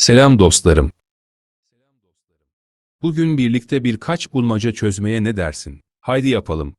Selam dostlarım. Bugün birlikte birkaç bulmaca çözmeye ne dersin? Haydi yapalım.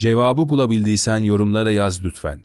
Cevabı bulabildiysen yorumlara yaz lütfen.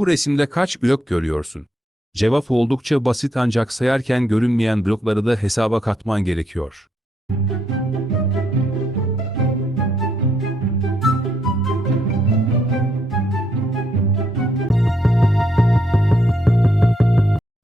Bu resimde kaç blok görüyorsun? Cevap oldukça basit ancak sayarken görünmeyen blokları da hesaba katman gerekiyor.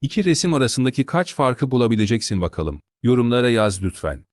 İki resim arasındaki kaç farkı bulabileceksin bakalım. Yorumlara yaz lütfen.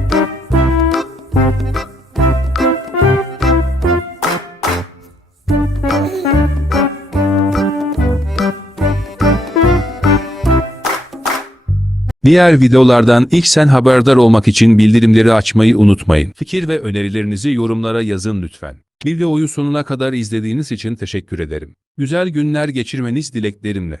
Diğer videolardan ilk sen haberdar olmak için bildirimleri açmayı unutmayın. Fikir ve önerilerinizi yorumlara yazın lütfen. Videoyu sonuna kadar izlediğiniz için teşekkür ederim. Güzel günler geçirmeniz dileklerimle.